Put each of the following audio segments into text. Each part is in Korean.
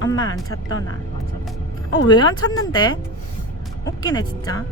엄마 안 찾더나. 어 왜 안 찾는데? 웃기네 진짜.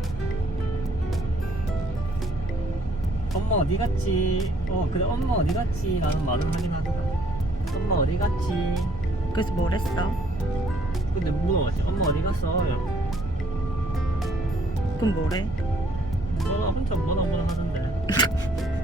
엄마 어디 갔지? 어 그래 엄마 어디 갔지? 라는 말은 하긴 하더라. 엄마 어디 갔지? 그래서 뭘 했어? 근데 물어봤지. 엄마 어디 갔어? 그럼 뭐래? 뭐나 혼자 뭐나 뭐나 하던데.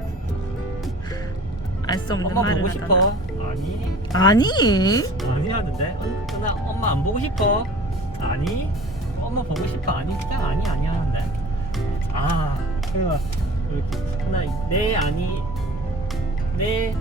알 수 없는 엄마 말을 보고. 싶어? 아니. 아니. 아니 하던데. 어, 나 엄마 안 보고 싶어? 아니. 엄마 보고 싶어? 아니 그냥 아니 아니 하는데. 아 그래가 이렇게 나네 아니 네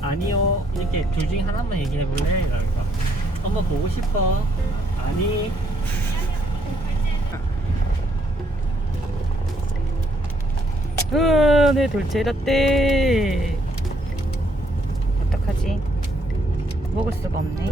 아니요 이렇게 둘 중에 하나만 얘기해 볼래? 이러니까 엄마 보고 싶어? 아니. 으, 내 돌체 라떼. 어떡하지? 먹을 수가 없네.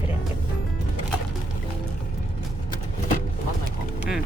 그래야겠다. 맞나 이거? 응,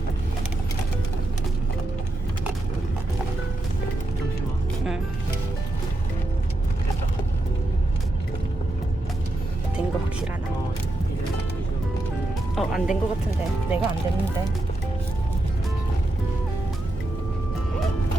어, 안된거 같은데. 내가 안 됐는데.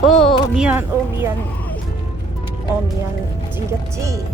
어, 미안. 어, 미안. 어, 미안. 찡겼지?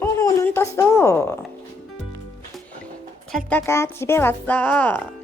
어, 눈 떴어. 찰떡아, 집에 왔어.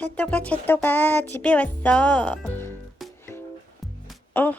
찰떡아, 찰떡아, 집에 왔어. 어,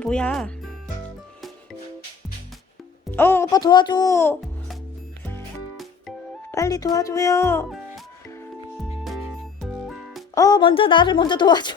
뭐야? 어, 오빠 도와줘. 빨리 도와줘요. 어, 먼저 나를 먼저 도와줘.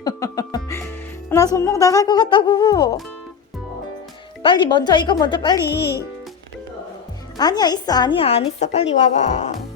나 손목 나갈 것 같다고. 빨리 먼저 이거 먼저 빨리. 아니야 있어 아니야 안 있어 빨리 와봐.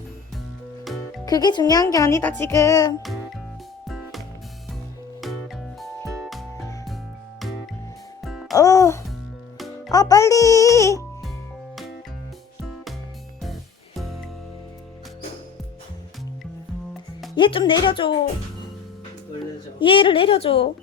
그게 중요한 게 아니다 지금. 어, 아 빨리. 얘 좀 내려줘. 얘를 내려줘.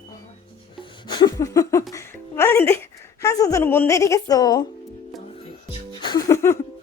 빨리 내, 한 손으로 못 내리겠어.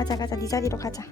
가자 가자 네 자리로 가자.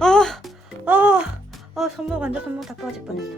아, 아, 아 손목 완전 손목 다 부러질 뻔했어.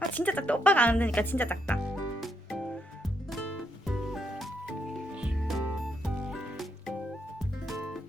아 진짜 작다. 오빠가 안 되니까 진짜 작다.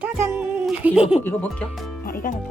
짜잔. 이거 이거 벗겨? 어, 이거는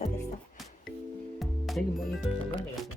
응 됐어 됐어.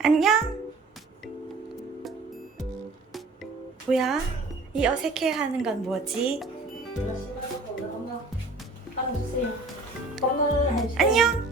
안녕. 뭐야? 이 어색해하는 건 뭐지? 안녕.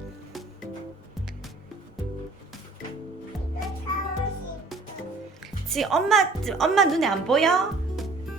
지금 엄마 엄마 눈에 안 보여?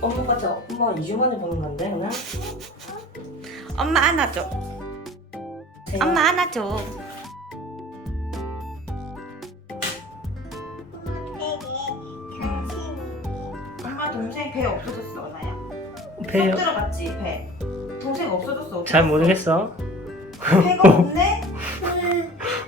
엄마가 저 엄마 2주 만에 보는 건데 그냥? 엄마 안아줘. 엄마 안아줘. 배요? 들어갔지 배. 동생 없어졌어. 잘 모르겠어. 배가 없네.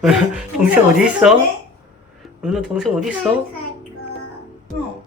동생 어디 있어? 없어졌네? 동생 어디 있어? 어.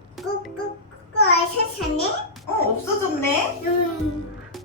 어 없어졌네.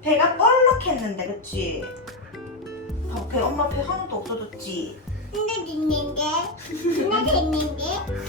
배가 뻘럭했는데 그치? 어, 배 엄마 배 하나도 없어졌지.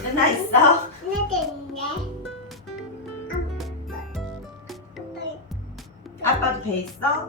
누나 있어? 아빠도 배 있어?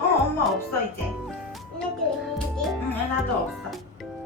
어 엄마 없어 이제. 응 누나도 없어.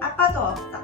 아빠도 없어.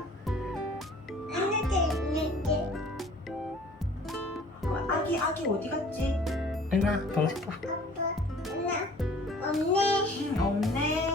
어, 아기 아기 어디 갔지? 누나 동생 봐. 응 없네.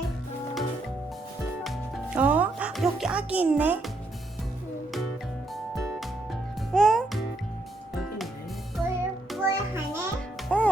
어 여기 아기 있네.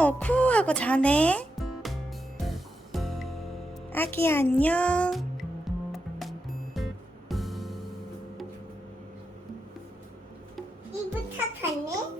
어, 쿠하고 자네. 아기 안녕.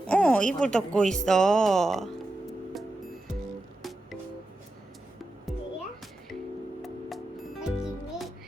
어, 이불 덮고 있어.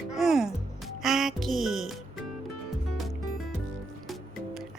응, 아기.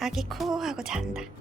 아기 코하고 잔다.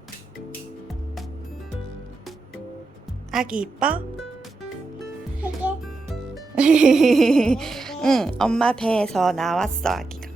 아기 이뻐? 응, 엄마 배에서 나왔어, 아기가.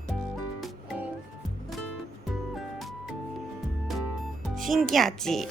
신기하지?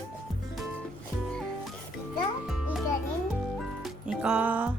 이거,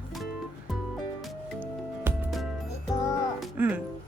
응,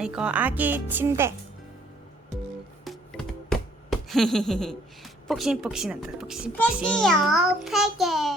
이거 아기 침대. 폭신폭신한다, 폭신폭신.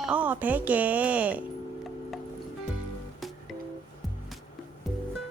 어, 베개.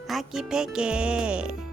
아기 베개.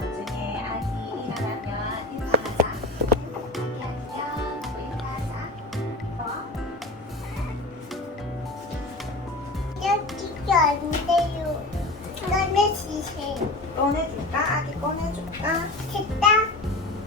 나중에 아기 일어나면 인사하자. 아기 안녕. 하고 인사하자. 뭐? 꺼내줄까? 아기 꺼내줄까?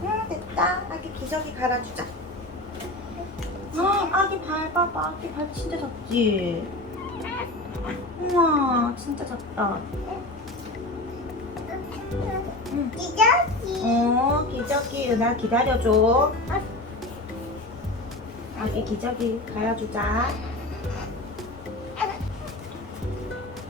응 됐다. 아기 기저귀 갈아주자. 아, 아기 발 봐봐. 아기 발 진짜 작지? 우와 진짜 작다. 어 기저귀 은하 기다려줘. 아기 기저귀 갈아주자.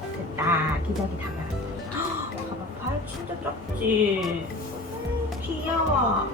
됐다. 기저귀 다 갈았다. 봐봐 발 진짜 작지? 귀여워.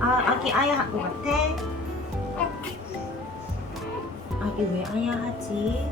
아 아기 아야 한것 같아? 아기 왜 아야 하지?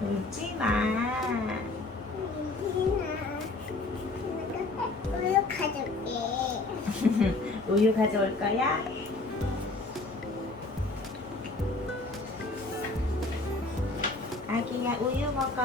울지 마. 우유 가져올 거야? 아기야 우유 먹어.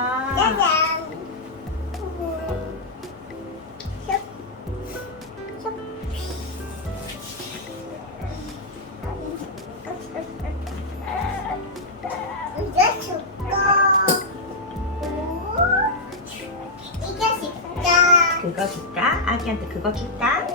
그거 줄까?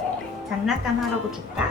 장난감 하라고 줄까?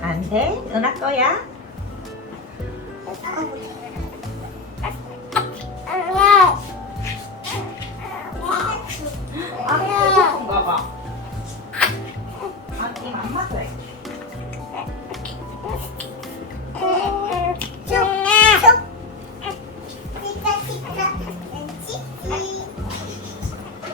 안 돼? 은하 거야?